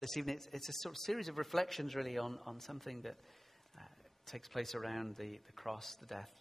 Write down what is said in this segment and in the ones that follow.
this evening. It's, it's, a sort of series of reflections, really, on, on something that uh, takes place around the, the cross, the death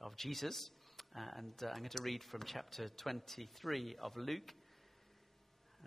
of Jesus. Uh, and uh, I'm going to read from chapter 23 of Luke,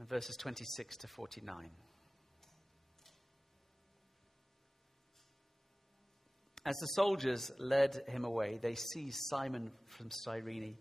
verses 26 to 49. As the soldiers led him away, they seized Simon from Cyrene,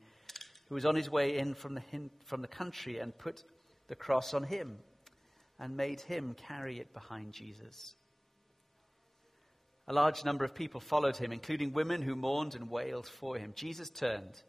who was on his way in from the, from the country, and put the cross on him and made him carry it behind Jesus. A large number of people followed him, including women who mourned and wailed for him. Jesus turned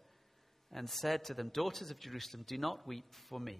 and said to them, Daughters of Jerusalem, do not weep for me.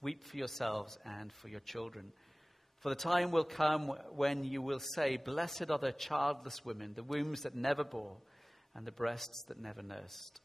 Weep for yourselves and for your children. For the time will come when you will say, Blessed are the childless women, the wombs that never bore, and the breasts that never nursed.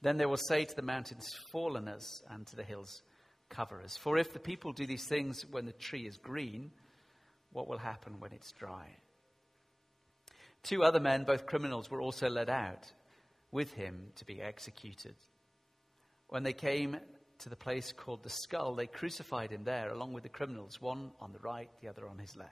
Then they will say to the mountains, Fall on us, and to the hills, cover us. For if the people do these things when the tree is green, what will happen when it's dry? Two other men, both criminals, were also led out with him to be executed. When they came to the place called the skull, they crucified him there along with the criminals, one on the right, the other on his left.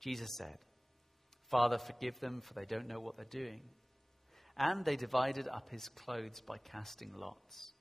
Jesus said, Father, forgive them, for they don't know what they're doing. And they divided up his clothes by casting lots.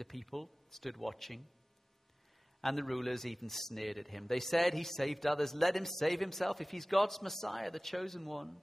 The people stood watching, and the rulers even sneered at him. They said, He saved others. Let him save himself if he's God's Messiah, the chosen one.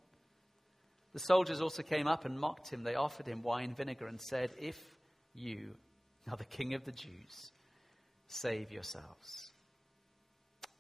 The soldiers also came up and mocked him. They offered him wine vinegar and said, If you are the king of the Jews, save yourselves.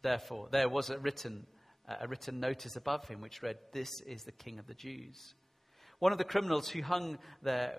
Therefore, there was a written, a written notice above him which read, This is the king of the Jews. One of the criminals who hung there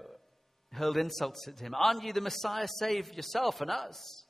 hurled insults at him. Aren't you the Messiah? Save yourself and us.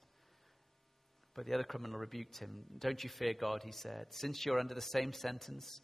But the other criminal rebuked him. Don't you fear God, he said. Since you're under the same sentence,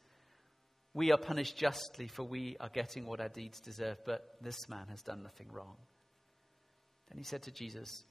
we are punished justly, for we are getting what our deeds deserve, but this man has done nothing wrong. Then he said to Jesus,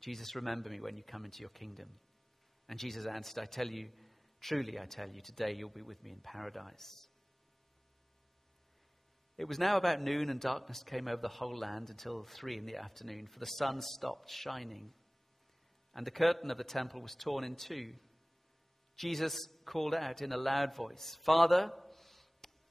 Jesus, remember me when you come into your kingdom. And Jesus answered, I tell you, truly I tell you, today you'll be with me in paradise. It was now about noon, and darkness came over the whole land until three in the afternoon, for the sun stopped shining, and the curtain of the temple was torn in two. Jesus called out in a loud voice, Father,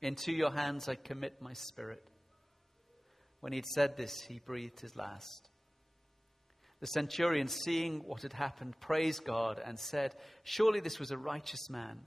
into your hands I commit my spirit. When he had said this, he breathed his last. The centurion, seeing what had happened, praised God and said, Surely this was a righteous man.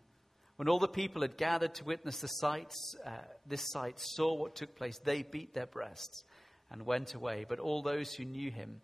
When all the people had gathered to witness the sights, uh, this sight, saw what took place, they beat their breasts and went away. But all those who knew him,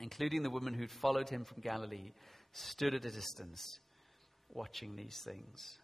including the woman who'd followed him from Galilee, stood at a distance watching these things.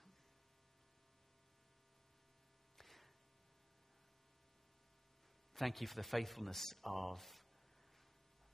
Thank you for the faithfulness of,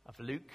of Luke,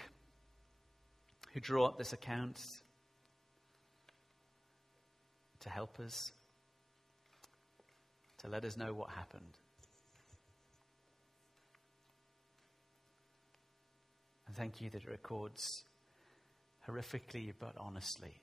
who drew up this account to help us, to let us know what happened. And thank you that it records horrifically but honestly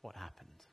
what happened.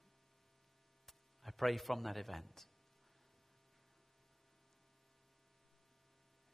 I pray from that event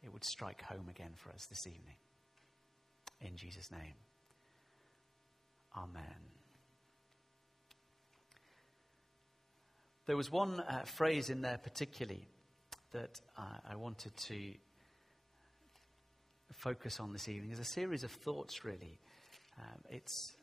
it would strike home again for us this evening. In Jesus' name. Amen. There was one uh, phrase in there particularly that uh, I wanted to focus on this evening. There's a series of thoughts, really. Um, it's,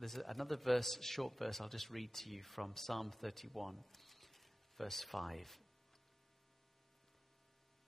there's another verse, short verse, I'll just read to you from Psalm 31, verse 5.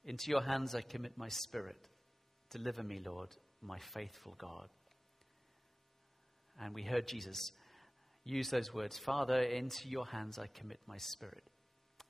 Into your hands I commit my spirit. Deliver me, Lord, my faithful God. And we heard Jesus use those words Father, into your hands I commit my spirit,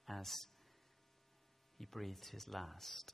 as he breathed his last.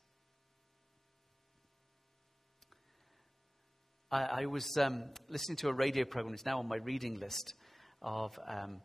I, I was um, listening to a radio program, it's now on my reading list, of um,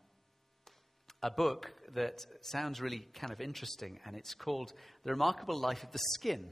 a book that sounds really kind of interesting, and it's called The Remarkable Life of the Skin.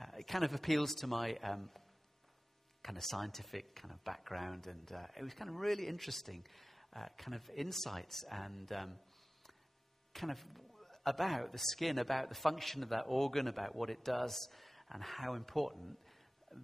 Uh, it kind of appeals to my um, kind of scientific kind of background, and uh, it was kind of really interesting, uh, kind of insights and um, kind of about the skin, about the function of that organ, about what it does, and how important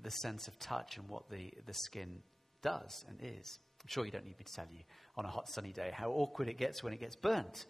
the sense of touch and what the, the skin does and is. I'm sure you don't need me to tell you on a hot sunny day how awkward it gets when it gets burnt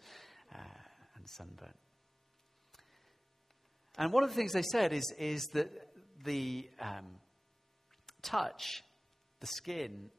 uh, and sunburnt. And one of the things they said is, is that the um, touch, the skin,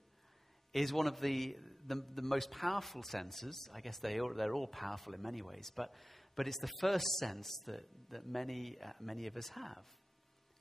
is one of the, the, the, most powerful senses. I guess they are, they're all powerful in many ways, but, but it's the first sense that, that many, uh, many of us have.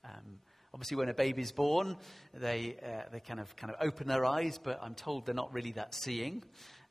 Um, obviously, when a baby's born, they, uh, they kind, of, kind of open their eyes, but I'm told they're not really that seeing.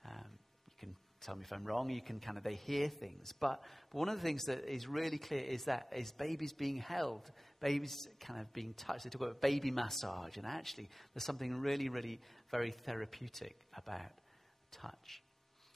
Um, tell me if I'm wrong. You can kind of, they hear things. But, one of the things that is really clear is that is babies being held, babies kind of being touched. They talk about baby massage, and actually, there's something really, really very therapeutic about touch.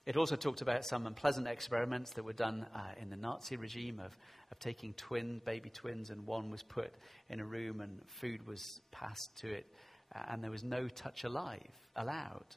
It also talked about some unpleasant experiments that were done uh, in the Nazi regime of, of taking twin, baby twins, and one was put in a room and food was passed to it, uh, and there was no touch alive allowed,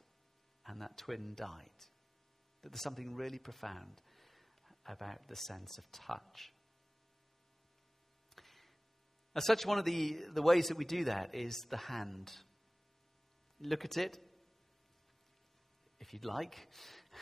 and that twin died. That there's something really profound about the sense of touch. As such, one of the, the ways that we do that is the hand. Look at it, if you'd like.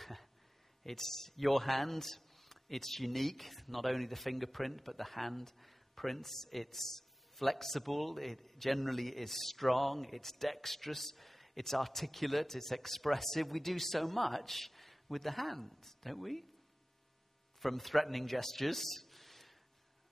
it's your hand. It's unique, not only the fingerprint, but the hand prints. It's flexible. It generally is strong. It's dexterous. It's articulate. It's expressive. We do so much with the hand, don't we? From threatening gestures.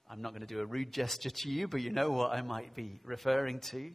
I'm not going to do a rude gesture to you, but you know what I might be referring to.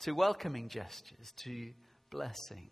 To welcoming gestures, to blessing.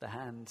The hand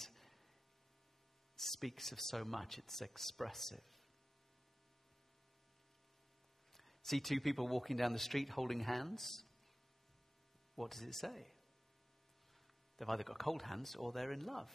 speaks of so much, it's expressive. See two people walking down the street holding hands. What does it say? They've either got cold hands or they're in love.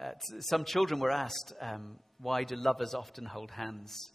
Uh, some children were asked, um, why do lovers often hold hands?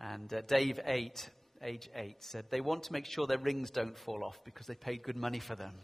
And uh, Dave, eight, age eight, said, they want to make sure their rings don't fall off because they paid good money for them.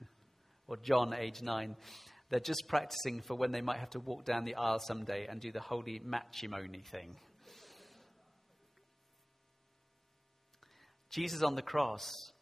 or John, age nine, they're just practicing for when they might have to walk down the aisle someday and do the holy matrimony thing. Jesus on the cross,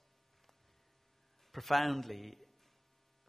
profoundly,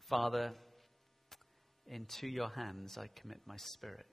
Father, into your hands I commit my spirit.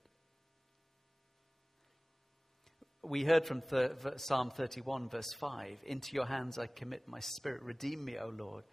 We heard from th- Psalm 31, verse 5 Into your hands I commit my spirit. Redeem me, O Lord,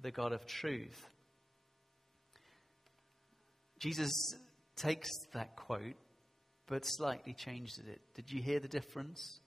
the God of truth. Jesus takes that quote, but slightly changes it. Did you hear the difference?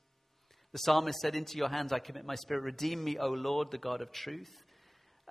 The psalmist said, Into your hands I commit my spirit. Redeem me, O Lord, the God of truth.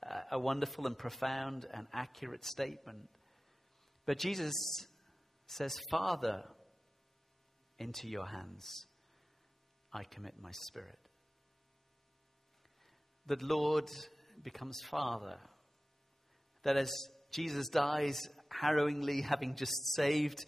Uh, a wonderful and profound and accurate statement. But Jesus says, Father, into your hands I commit my spirit. That Lord becomes Father. That as Jesus dies, harrowingly, having just saved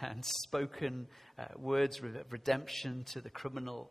and spoken uh, words of redemption to the criminal,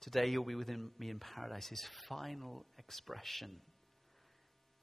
today you'll be with me in paradise. His final expression,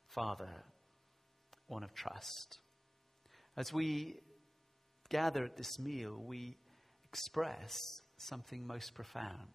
Father, one of trust. As we gather at this meal, we express something most profound.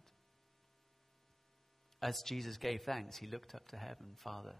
As Jesus gave thanks, he looked up to heaven Father,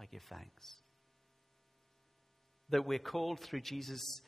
I give thanks. That we're called through Jesus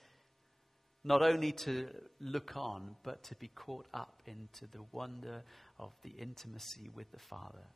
not only to look on, but to be caught up into the wonder of the intimacy with the Father.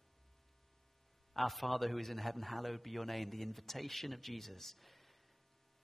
Our Father who is in heaven, hallowed be your name. The invitation of Jesus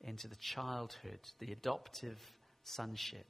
into the childhood, the adoptive sonship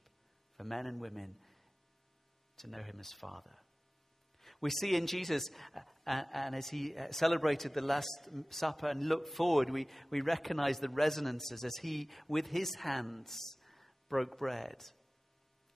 for men and women to know him as Father. We see in Jesus, uh, uh, and as he uh, celebrated the Last Supper and looked forward, we, we recognize the resonances as he, with his hands, broke bread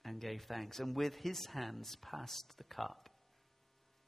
and gave thanks, and with his hands passed the cup.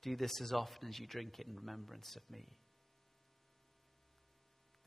Do this as often as you drink it in remembrance of me.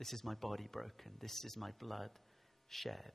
This is my body broken. This is my blood shed.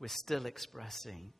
We're still expressing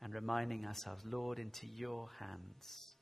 and reminding ourselves, Lord, into your hands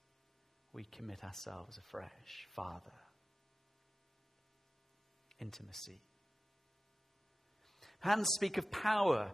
we commit ourselves afresh. Father, intimacy. Hands speak of power.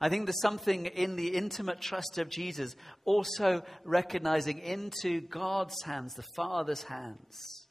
I think there's something in the intimate trust of Jesus, also recognizing into God's hands, the Father's hands,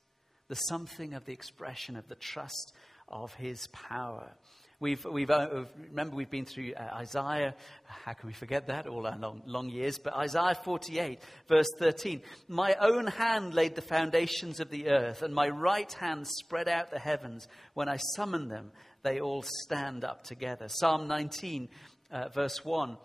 there's something of the expression of the trust of his power. We've, we've, uh, remember, we've been through uh, Isaiah. How can we forget that? All our long, long years. But Isaiah 48, verse 13. My own hand laid the foundations of the earth, and my right hand spread out the heavens. When I summon them, they all stand up together. Psalm 19, uh, verse 1.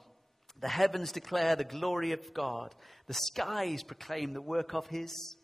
The heavens declare the glory of God, the skies proclaim the work of his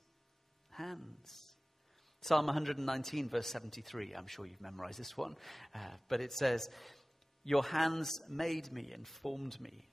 hands. Psalm 119, verse 73. I'm sure you've memorized this one. Uh, but it says, Your hands made me and formed me.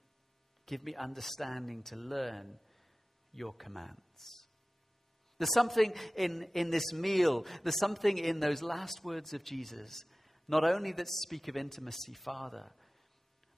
Give me understanding to learn your commands. There's something in, in this meal, there's something in those last words of Jesus, not only that speak of intimacy, Father,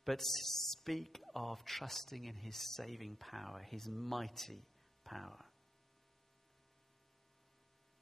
but speak of trusting in his saving power, his mighty power.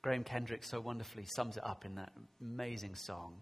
Graham Kendrick so wonderfully sums it up in that amazing song,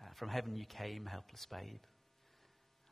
uh, From Heaven You Came, Helpless Babe.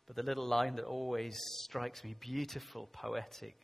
But the little line that always strikes me beautiful, poetic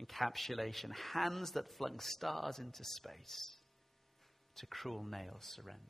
encapsulation hands that flung stars into space, to cruel nails surrendered.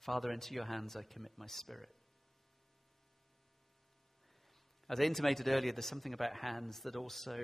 Father, into your hands I commit my spirit. As I intimated earlier, there's something about hands that also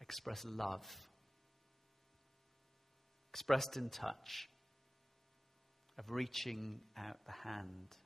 express love, expressed in touch, of reaching out the hand.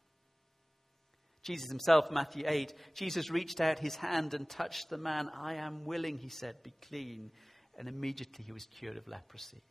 Jesus himself, Matthew 8, Jesus reached out his hand and touched the man. I am willing, he said, be clean. And immediately he was cured of leprosy.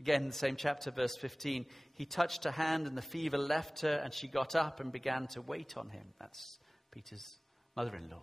Again, the same chapter, verse 15, he touched her hand and the fever left her and she got up and began to wait on him. That's Peter's mother in law.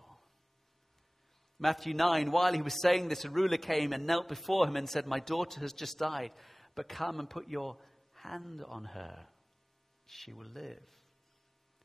Matthew 9, while he was saying this, a ruler came and knelt before him and said, My daughter has just died, but come and put your hand on her. She will live.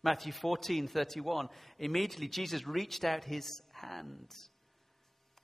Matthew 14, 31. Immediately Jesus reached out his hand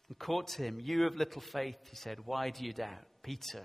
and caught him. You of little faith, he said, why do you doubt? Peter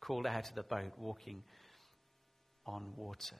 called out of the boat, walking on water.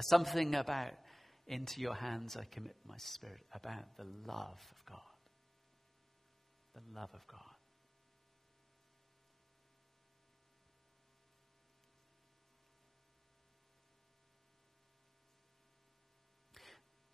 Something about into your hands I commit my spirit about the love of God. The love of God.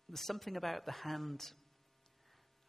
There's something about the hand,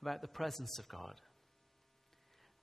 about the presence of God.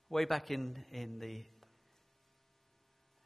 Way back in, in the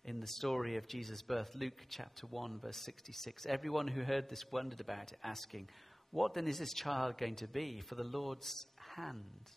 in the story of Jesus' birth, Luke chapter 1, verse 66. Everyone who heard this wondered about it, asking, What then is this child going to be? For the Lord's hand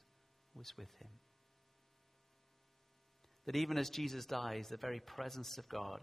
was with him. That even as Jesus dies, the very presence of God,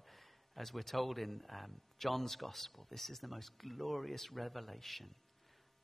as we're told in um, John's Gospel, this is the most glorious revelation.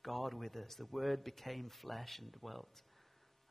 God with us. The Word became flesh and dwelt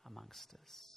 amongst us.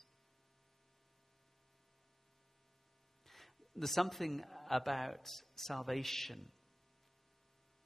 There's something about salvation.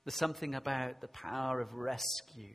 There's something about the power of rescue.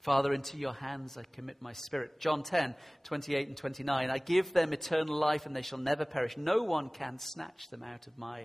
Father, into your hands I commit my spirit. John 10, 28 and 29. I give them eternal life and they shall never perish. No one can snatch them out of my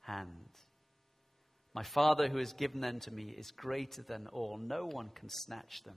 hand. My Father who has given them to me is greater than all. No one can snatch them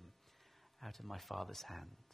out of my Father's hand.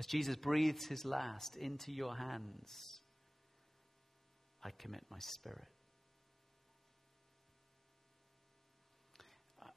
As Jesus breathes his last into your hands, I commit my spirit.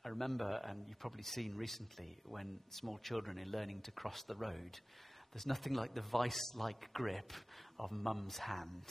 I remember, and you've probably seen recently, when small children are learning to cross the road, there's nothing like the vice like grip of mum's hand.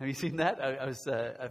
Have you seen that? I, I was uh,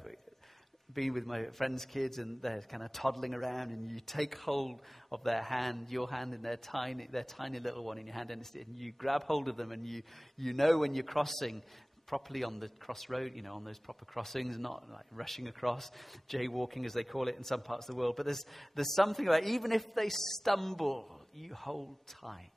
been with my friends' kids and they're kind of toddling around and you take hold of their hand, your hand in their tiny, their tiny little one in your hand and you grab hold of them and you, you know when you're crossing properly on the crossroad, you know, on those proper crossings, not like rushing across, jaywalking as they call it in some parts of the world. But there's, there's something about even if they stumble, you hold tight.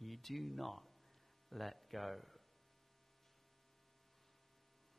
You do not let go.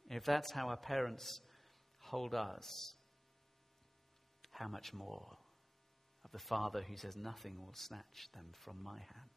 If that's how our parents hold us, how much more of the Father who says, Nothing will snatch them from my hand?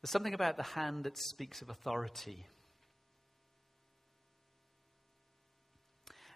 There's something about the hand that speaks of authority.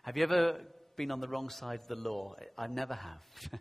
Have you ever been on the wrong side of the law? I never have.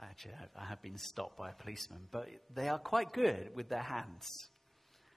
Actually, I have been stopped by a policeman, but they are quite good with their hands.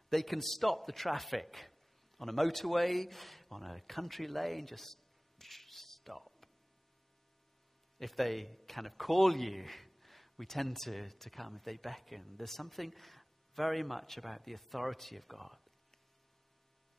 They can stop the traffic on a motorway, on a country lane, just stop. If they kind of call you, we tend to, to come. If they beckon, there's something very much about the authority of God.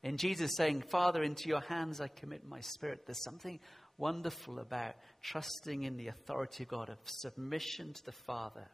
In Jesus saying, Father, into your hands I commit my spirit, there's something wonderful about trusting in the authority of God, of submission to the Father.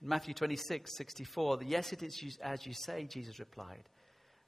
Matthew 26, 64, yes, it is as you say, Jesus replied.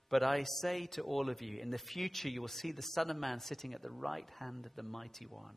But I say to all of you, in the future you will see the Son of Man sitting at the right hand of the Mighty One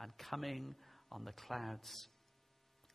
and coming on the clouds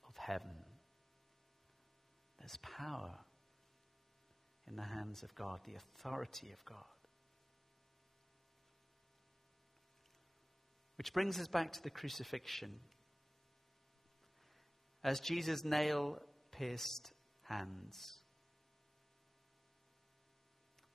of heaven. There's power in the hands of God, the authority of God. Which brings us back to the crucifixion. As Jesus' nail pierced hands,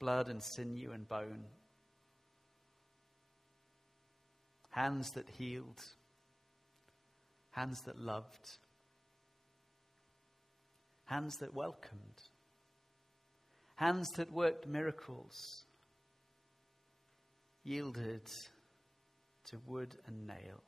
blood and sinew and bone, hands that healed, hands that loved, hands that welcomed, hands that worked miracles, yielded to wood and nail.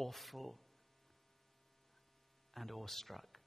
Awful and awestruck.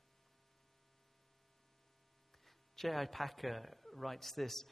J.I. Packer writes this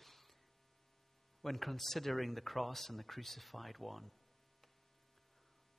when considering the cross and the crucified one.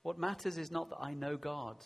What matters is not that I know God,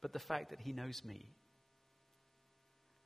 but the fact that He knows me.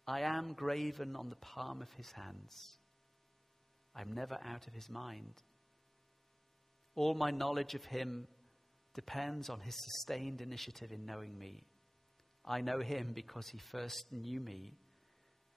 I am graven on the palm of His hands. I'm never out of his mind. All my knowledge of him depends on his sustained initiative in knowing me. I know him because he first knew me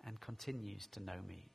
and continues to know me.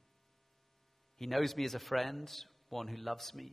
He knows me as a friend, one who loves me,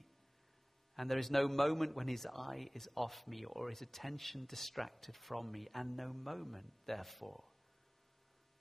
and there is no moment when his eye is off me or his attention distracted from me, and no moment, therefore,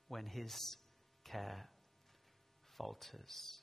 when his care falters.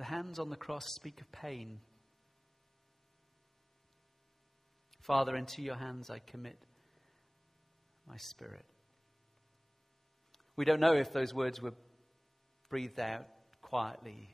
The hands on the cross speak of pain. Father, into your hands I commit my spirit. We don't know if those words were breathed out quietly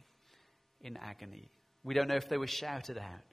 in agony. We don't know if they were shouted out.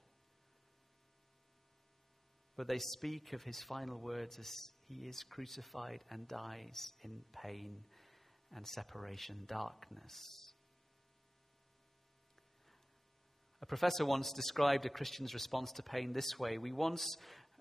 But they speak of his final words as he is crucified and dies in pain and separation, darkness. A professor once described a Christian's response to pain this way We once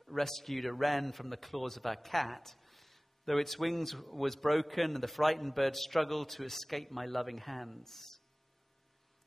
rescued a wren from the claws of our cat. Though its wings was broken and the frightened bird struggled to escape my loving hands.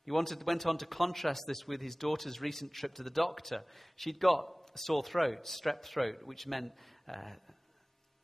He wanted, went on to contrast this with his daughter's recent trip to the doctor. She'd got a sore throat, strep throat, which meant uh,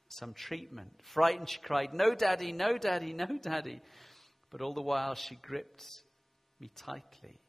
some treatment. Frightened, she cried, No, daddy, no, daddy, no, daddy. But all the while, she gripped me tightly.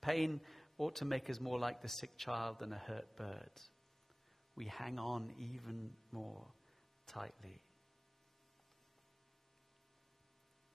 Pain ought to make us more like the sick child than a hurt bird. We hang on even more tightly.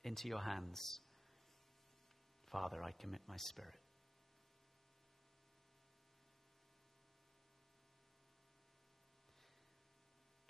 Into your hands, Father, I commit my spirit.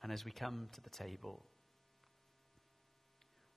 And as we come to the table,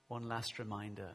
one last reminder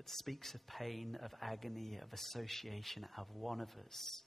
that speaks of pain, of agony, of association, of one of us,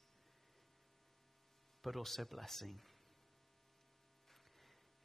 but also blessing.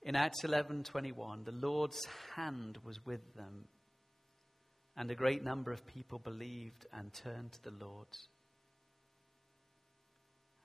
In Acts 11:21, the Lord's hand was with them, and a great number of people believed and turned to the Lord.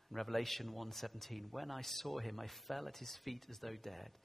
In Revelation 1:17, when I saw him, I fell at his feet as though dead.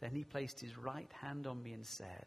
Then he placed his right hand on me and said,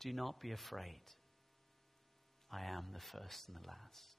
"Do not be afraid." I am the first and the last.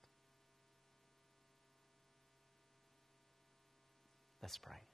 Let's pray.